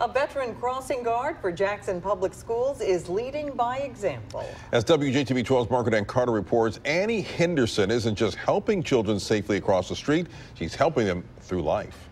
A veteran crossing guard for Jackson Public Schools is leading by example. As WJTV 12's Margaret Ann Carter reports, Annie Henderson isn't just helping children safely across the street, she's helping them through life.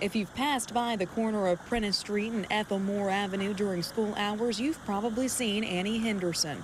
If you've passed by the corner of Prentice Street and Ethel Moore Avenue during school hours, you've probably seen Annie Henderson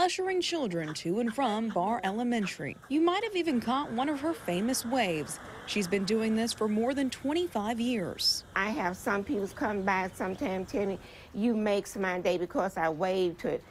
ushering children to and from Barr Elementary. You might have even caught one of her famous waves. She's been doing this for more than 25 years. I have some people come by sometimes tell me, you make my day because I wave to it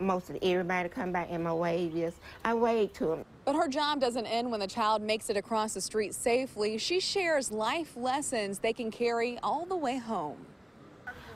most of everybody come by and my wave is I wave to them. But her job doesn't end when the child makes it across the street safely. She shares life lessons they can carry all the way home.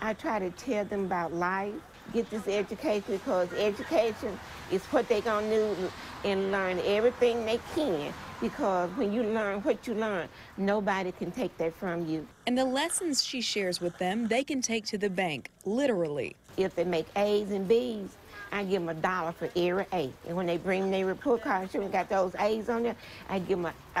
I try to tell them about life, get this education because education is what they're going to do and learn everything they can because when you learn what you learn, nobody can take that from you. And the lessons she shares with them, they can take to the bank, literally. If they make A's and B's, I give them a dollar for every A. And when they bring their report card, she got those A's on there, I give them a,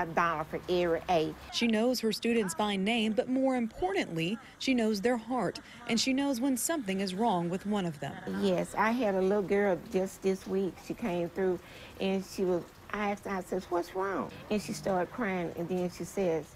a dollar for every A. She knows her students by name, but more importantly, she knows their heart, and she knows when something is wrong with one of them. Yes, I had a little girl just this week. She came through, and she was, I asked I said, what's wrong? And she started crying, and then she says,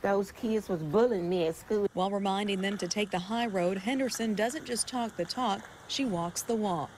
those kids was bullying me at school. While reminding them to take the high road, Henderson doesn't just talk the talk, she walks the walk.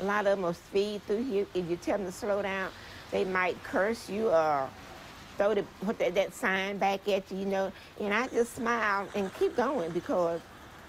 A lot of them will speed through here. If you tell them to slow down, they might curse you or throw the, put that, that sign back at you, you know. And I just smile and keep going because,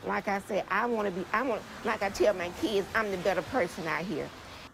like I said, I want to be, I want, like I tell my kids, I'm the better person out here.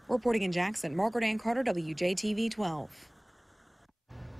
Reporting in Jackson, Margaret Ann Carter, WJTV 12.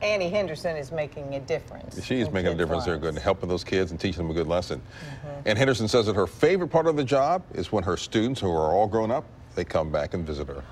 Annie Henderson is making a difference. She's making a difference there, good, helping those kids and teaching them a good lesson. Mm -hmm. And Henderson says that her favorite part of the job is when her students, who are all grown up, they come back and visit her.